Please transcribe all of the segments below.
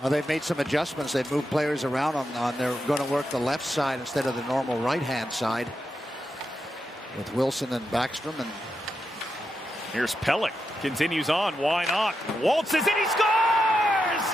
Well, they've made some adjustments. They've moved players around on, on they're going to work the left side instead of the normal right-hand side with Wilson and Backstrom. And here's Pelech. Continues on. Why not? Waltzes and he scores!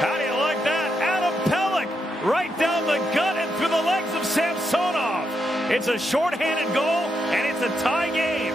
How do you like that? Adam Pelech right down the gut and through the legs of Samsonov. It's a shorthanded goal and it's a tie game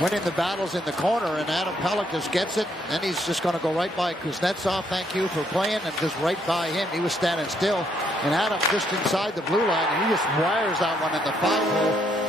winning the battles in the corner, and Adam just gets it. and he's just going to go right by Kuznetsov. Thank you for playing, and just right by him. He was standing still, and Adam just inside the blue line, and he just wires that one in the foul hole.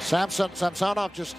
Samson Samsonov just